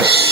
Yeah.